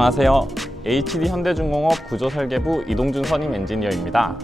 안녕하세요. HD 현대중공업 구조설계부 이동준 선임 엔지니어입니다.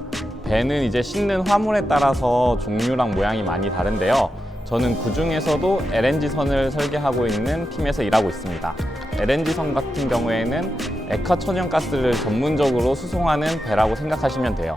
배는 이제 싣는 화물에 따라서 종류랑 모양이 많이 다른데요. 저는 그 중에서도 LNG선을 설계하고 있는 팀에서 일하고 있습니다. LNG선 같은 경우에는 액화 천연가스를 전문적으로 수송하는 배라고 생각하시면 돼요.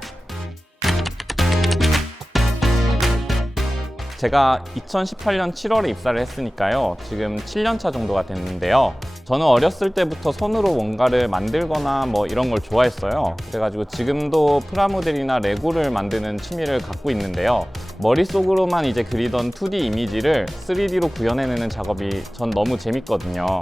제가 2018년 7월에 입사를 했으니까요. 지금 7년 차 정도가 됐는데요. 저는 어렸을 때부터 손으로 뭔가를 만들거나 뭐 이런 걸 좋아했어요. 그래가지고 지금도 프라모델이나 레고를 만드는 취미를 갖고 있는데요. 머릿속으로만 이제 그리던 2D 이미지를 3D로 구현해내는 작업이 전 너무 재밌거든요.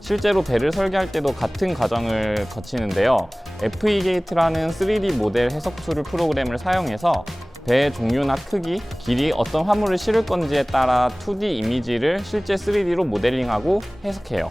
실제로 배를 설계할 때도 같은 과정을 거치는데요. FE 게이트라는 3D 모델 해석 툴 프로그램을 사용해서 배의 종류나 크기, 길이 어떤 화물을 실을 건지에 따라 2D 이미지를 실제 3D로 모델링하고 해석해요.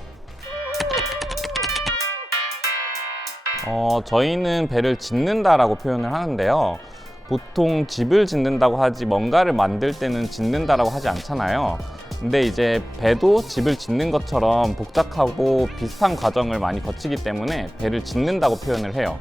어, 저희는 배를 짓는다라고 표현을 하는데요. 보통 집을 짓는다고 하지 뭔가를 만들 때는 짓는다라고 하지 않잖아요. 근데 이제 배도 집을 짓는 것처럼 복잡하고 비슷한 과정을 많이 거치기 때문에 배를 짓는다고 표현을 해요.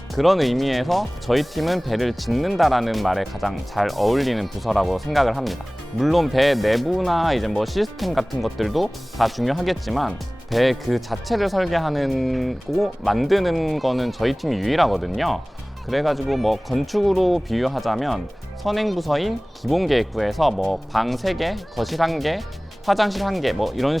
그런 의미에서 저희 팀은 배를 짓는다라는 말에 가장 잘 어울리는 부서라고 생각을 합니다. 물론 배 내부나 이제 뭐 시스템 같은 것들도 다 중요하겠지만 배 그 자체를 설계하는 고 만드는 거는 저희 팀이 유일하거든요. 그래가지고 뭐 건축으로 비유하자면 선행 부서인 기본 계획부에서 뭐방 세개 거실 한개 화장실 한개뭐 이런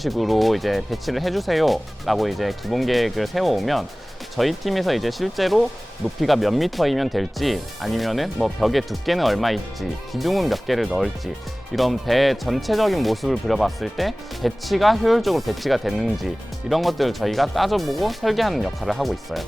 식으로 이제 배치를 해주세요 라고 이제 기본 계획을 세워오면 저희 팀에서 이제 실제로 높이가 몇 미터이면 될지 아니면은 뭐 벽의 두께는 얼마일지 기둥은 몇 개를 넣을지 이런 배 전체적인 모습을 그려봤을 때 배치가 효율적으로 배치가 됐는지 이런 것들을 저희가 따져보고 설계하는 역할을 하고 있어요.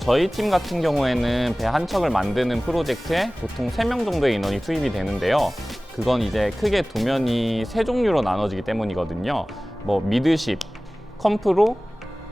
저희 팀 같은 경우에는 배 한 척을 만드는 프로젝트에 보통 3명 정도의 인원이 투입이 되는데요. 그건 이제 크게 도면이 세 종류로 나눠지기 때문이거든요. 뭐 미드십, 컴프로,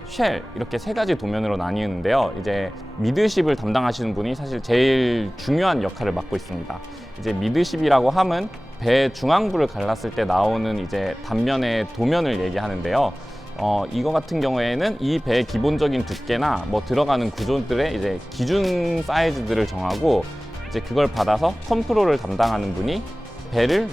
쉘 이렇게 세 가지 도면으로 나뉘는데요. 이제 미드십을 담당하시는 분이 사실 제일 중요한 역할을 맡고 있습니다. 이제 미드십이라고 함은 배 중앙부를 갈랐을 때 나오는 이제 단면의 도면을 얘기하는데요. 어, 이거 같은 경우에는 이 배의 기본적인 두께나 뭐 들어가는 구조들의 이제 기준 사이즈들을 정하고 이제 그걸 받아서 컨트롤을 담당하는 분이 배를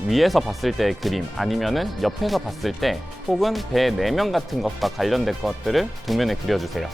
위에서 봤을 때의 그림 아니면은 옆에서 봤을 때 혹은 배 내면 같은 것과 관련된 것들을 도면에 그려주세요.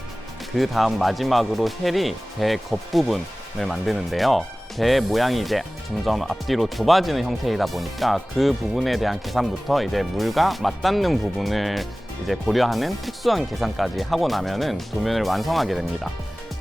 그 다음 마지막으로 쉘이 배 겉부분을 만드는데요. 배의 모양이 이제 점점 앞뒤로 좁아지는 형태이다 보니까 그 부분에 대한 계산부터 이제 물과 맞닿는 부분을 이제 고려하는 특수한 계산까지 하고 나면은 도면을 완성하게 됩니다.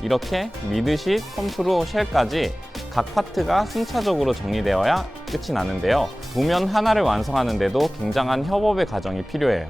이렇게 미드시, 펌프로, 쉘까지 각 파트가 순차적으로 정리되어야 끝이 나는데요. 도면 하나를 완성하는데도 굉장한 협업의 과정이 필요해요.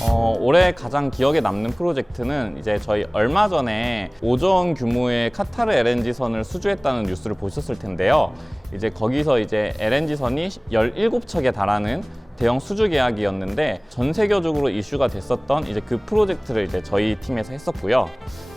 어, 올해 가장 기억에 남는 프로젝트는 이제 저희 얼마 전에 5조 규모의 카타르 LNG선을 수주했다는 뉴스를 보셨을 텐데요. 이제 거기서 이제 LNG선이 17척에 달하는 대형 수주 계약이었는데 전 세계적으로 이슈가 됐었던 이제 그 프로젝트를 이제 저희 팀에서 했었고요.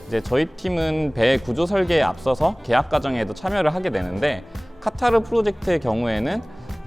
이제 저희 팀은 배 구조 설계에 앞서서 계약 과정에도 참여를 하게 되는데 카타르 프로젝트의 경우에는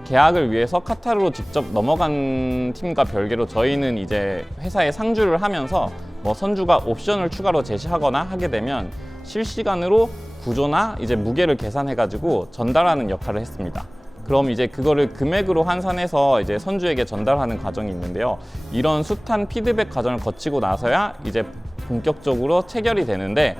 계약을 위해서 카타르로 직접 넘어간 팀과 별개로 저희는 이제 회사에 상주를 하면서 뭐 선주가 옵션을 추가로 제시하거나 하게 되면 실시간으로 구조나 이제 무게를 계산해 가지고 전달하는 역할을 했습니다. 그럼 이제 그거를 금액으로 환산해서 이제 선주에게 전달하는 과정이 있는데요. 이런 숱한 피드백 과정을 거치고 나서야 이제 본격적으로 체결이 되는데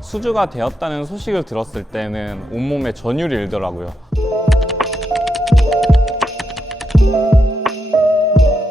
수주가 되었다는 소식을 들었을 때는 온몸에 전율이 일더라고요.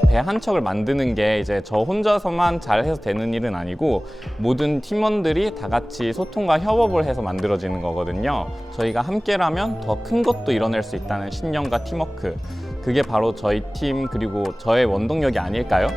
배한 척을 만드는 게 이제 저 혼자서만 잘 해서 되는 일은 아니고 모든 팀원들이 다 같이 소통과 협업을 해서 만들어지는 거거든요. 저희가 함께라면 더 큰 것도 이뤄낼 수 있다는 신념과 팀워크. 그게 바로 저희 팀 그리고 저의 원동력이 아닐까요?